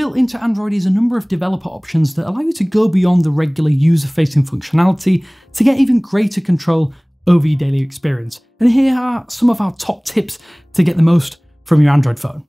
Inbuilt into Android is a number of developer options that allow you to go beyond the regular user-facing functionality to get even greater control over your daily experience. And here are some of our top tips to get the most from your Android phone.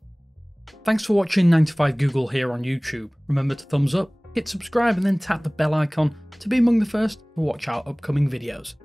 Thanks for watching 9 to 5 Google here on YouTube. Remember to thumbs up, hit subscribe and then tap the bell icon to be among the first to watch our upcoming videos.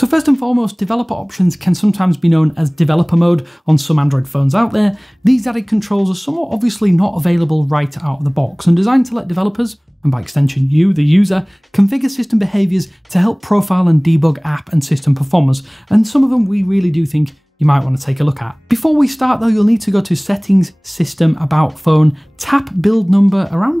So first and foremost, developer options can sometimes be known as developer mode on some Android phones out there. These added controls are somewhat obviously not available right out of the box and designed to let developers, and by extension you, the user, configure system behaviours to help profile and debug app and system performance, and some of them we really do think you might want to take a look at. Before we start though, you'll need to go to Settings, System, About Phone, tap Build Number around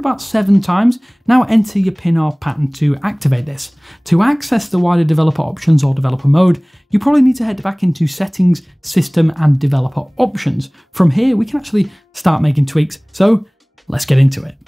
about seven times. Now enter your PIN or pattern to activate this. To access the wider developer options or developer mode, you probably need to head back into Settings, System, and Developer Options. From here, we can actually start making tweaks, so let's get into it.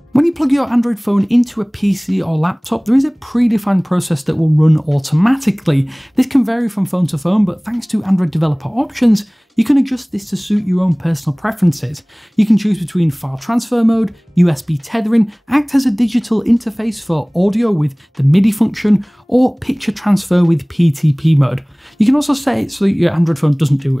When you plug your Android phone into a PC or laptop, there is a predefined process that will run automatically. This can vary from phone to phone, but thanks to Android developer options, you can adjust this to suit your own personal preferences. You can choose between file transfer mode, USB tethering, act as a digital interface for audio with the MIDI function, or picture transfer with PTP mode. You can also set it so that your Android phone doesn't do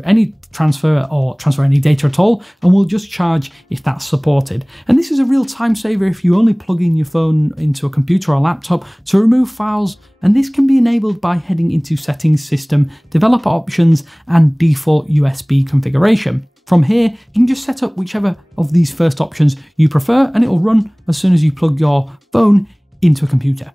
any transfer or transfer any data at all and will just charge if that's supported. And this is a real time saver if you only plug in your phone into a computer or laptop to remove files and this can be enabled by heading into settings system, developer options and default USB configuration. From here, you can just set up whichever of these first options you prefer and it will run as soon as you plug your phone into a computer.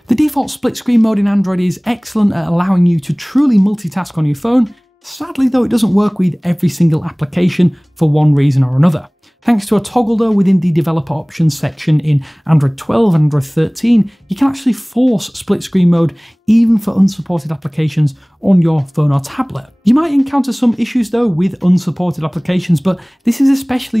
The default split screen mode in Android is excellent at allowing you to truly multitask on your phone. Sadly though, it doesn't work with every single application for one reason or another. Thanks to a toggle though within the developer options section in Android 12 and Android 13, you can actually force split screen mode even for unsupported applications on your phone or tablet. You might encounter some issues though with unsupported applications, but this is especially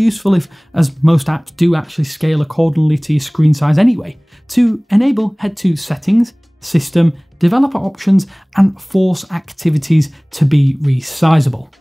useful if, as most apps do actually scale accordingly to your screen size anyway. To enable, head to Settings, System, Developer Options, and force activities to be resizable.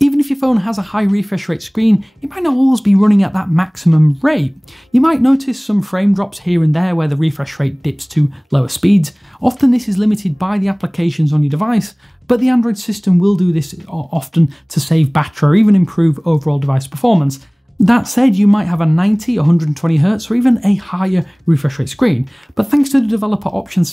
Even if your phone has a high refresh rate screen, it might not always be running at that maximum rate. You might notice some frame drops here and there where the refresh rate dips to lower speeds. Often this is limited by the applications on your device, but the Android system will do this often to save battery or even improve overall device performance. That said, you might have a 90, 120Hz or even a higher refresh rate screen, but thanks to the developer options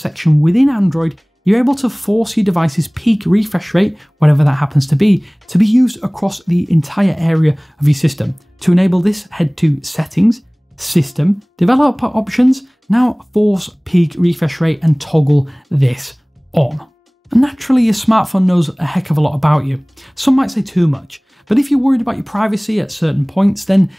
section within Android, you're able to force your device's peak refresh rate, whatever that happens to be, to be used across the entire area of your system. To enable this, head to Settings, System, Developer Options, now force peak refresh rate and toggle this on. Naturally, your smartphone knows a heck of a lot about you. Some might say too much, but if you're worried about your privacy at certain points, then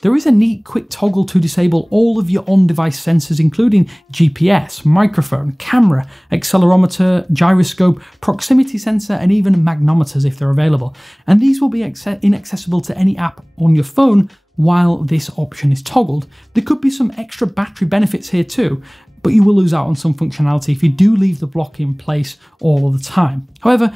there is a neat quick toggle to disable all of your on-device sensors, including GPS, microphone, camera, accelerometer, gyroscope, proximity sensor, and even magnometers if they're available. And these will be inaccessible to any app on your phone while this option is toggled. There could be some extra battery benefits here too, but you will lose out on some functionality if you do leave the block in place all of the time. However,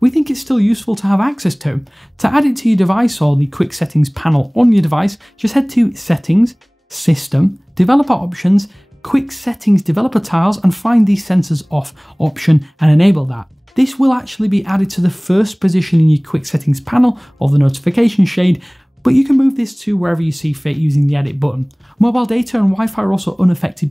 we think it's still useful to have access to. To add it to your device or the quick settings panel on your device, just head to Settings, System, Developer Options, Quick Settings Developer Tiles and find the Sensors Off option and enable that. This will actually be added to the first position in your quick settings panel or the notification shade but you can move this to wherever you see fit using the edit button. Mobile data and Wi-Fi are also unaffected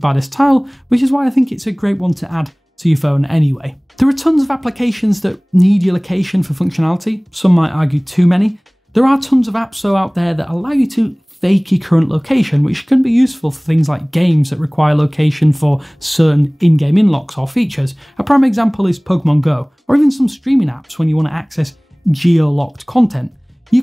by this tile, which is why I think it's a great one to add to your phone anyway. There are tons of applications that need your location for functionality, some might argue too many. There are tons of apps though out there that allow you to fake your current location, which can be useful for things like games that require location for certain in-game unlocks or features. A prime example is Pokemon Go, or even some streaming apps when you want to access geo-locked content you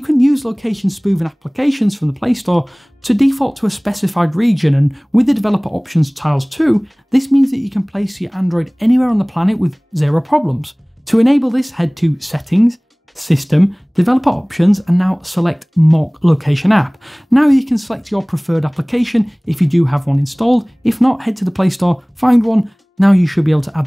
can use location spoofing applications from the Play Store to default to a specified region and with the developer options tiles too, this means that you can place your Android anywhere on the planet with zero problems. To enable this, head to Settings, System, Developer Options, and now select Mock Location App. Now you can select your preferred application if you do have one installed. If not, head to the Play Store, find one. Now you should be able to add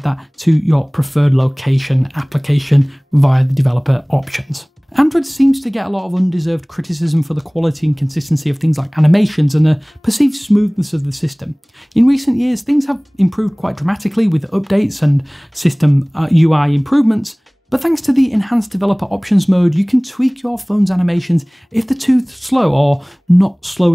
that to your preferred location application via the developer options. Android seems to get a lot of undeserved criticism for the quality and consistency of things like animations and the perceived smoothness of the system. In recent years, things have improved quite dramatically with updates and system uh, UI improvements, but thanks to the enhanced developer options mode, you can tweak your phone's animations if they're too slow or not slow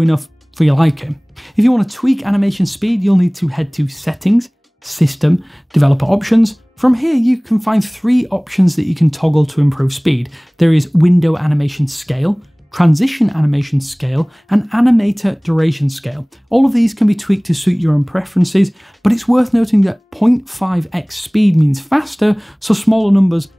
enough for your liking. If you want to tweak animation speed, you'll need to head to Settings, System, Developer Options. From here, you can find three options that you can toggle to improve speed. There is Window Animation Scale, transition animation scale, and animator duration scale. All of these can be tweaked to suit your own preferences, but it's worth noting that 0.5x speed means faster, so smaller numbers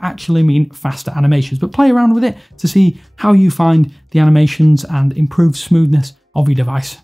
actually mean faster animations. But play around with it to see how you find the animations and improve smoothness of your device.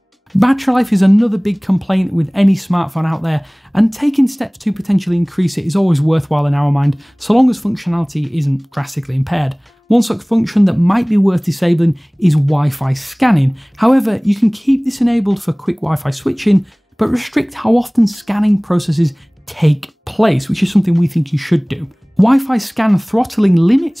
Battery life is another big complaint with any smartphone out there, and taking steps to potentially increase it is always worthwhile in our mind, so long as functionality isn't drastically impaired. One such function that might be worth disabling is Wi-Fi scanning. However, you can keep this enabled for quick Wi-Fi switching, but restrict how often scanning processes take place, which is something we think you should do. Wi-Fi scan throttling limits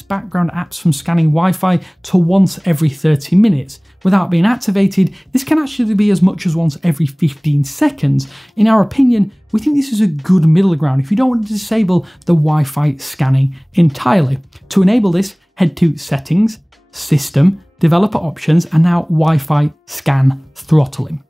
background apps from scanning Wi-Fi to once every 30 minutes. Without being activated, this can actually be as much as once every 15 seconds. In our opinion, we think this is a good middle ground if you don't want to disable the Wi-Fi scanning entirely. To enable this, head to Settings, System, Developer Options, and now Wi-Fi Scan Throttling.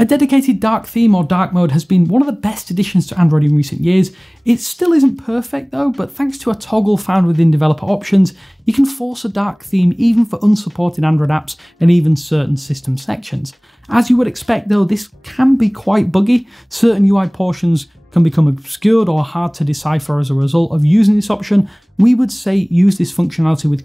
A dedicated dark theme or dark mode has been one of the best additions to Android in recent years. It still isn't perfect though, but thanks to a toggle found within developer options, you can force a dark theme even for unsupported Android apps and even certain system sections. As you would expect though, this can be quite buggy. Certain UI portions can become obscured or hard to decipher as a result of using this option, we would say use this functionality with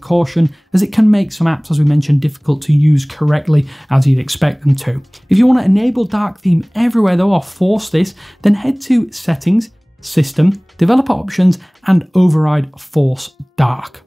caution as it can make some apps, as we mentioned, difficult to use correctly as you'd expect them to. If you want to enable dark theme everywhere though or force this, then head to Settings, System, Developer Options, and override Force Dark.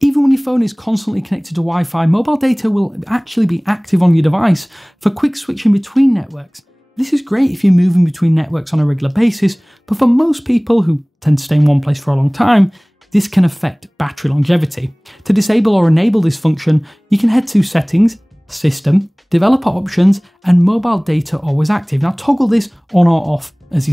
Even when your phone is constantly connected to Wi Fi, mobile data will actually be active on your device for quick switching between networks. This is great if you're moving between networks on a regular basis, but for most people who tend to stay in one place for a long time, this can affect battery longevity. To disable or enable this function, you can head to Settings, System, Developer Options, and Mobile Data Always Active. Now toggle this on or off as you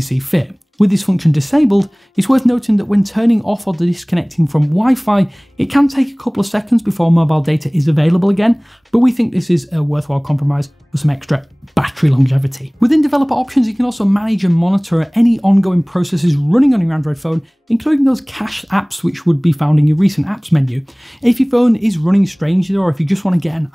see fit. With this function disabled, it's worth noting that when turning off or disconnecting from Wi-Fi, it can take a couple of seconds before mobile data is available again, but we think this is a worthwhile compromise for some extra battery longevity. Within developer options, you can also manage and monitor any ongoing processes running on your Android phone, including those cached apps which would be found in your recent apps menu. If your phone is running strangely or if you just want to get an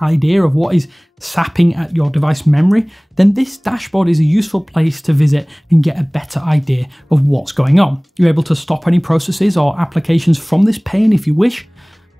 idea of what is sapping at your device memory, then this dashboard is a useful place to visit and get a better idea of what's going on. You're able to stop any processes or applications from this pane if you wish.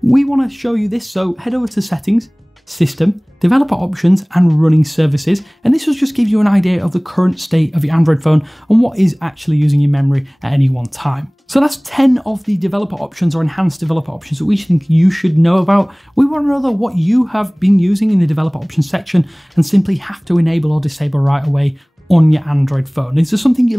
We want to show you this, so head over to settings, system, developer options, and running services. And this will just give you an idea of the current state of your Android phone and what is actually using your memory at any one time. So that's 10 of the developer options or enhanced developer options that we think you should know about. We want to know what you have been using in the developer options section and simply have to enable or disable right away on your Android phone. Is there something you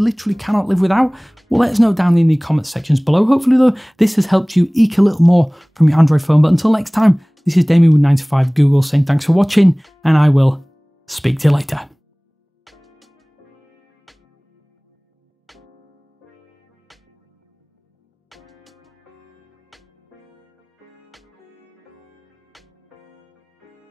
literally cannot live without? Well, let us know down in the comment sections below. Hopefully, though, this has helped you eke a little more from your Android phone. But until next time, this is Damien with 9to5 Google saying thanks for watching, and I will speak to you later.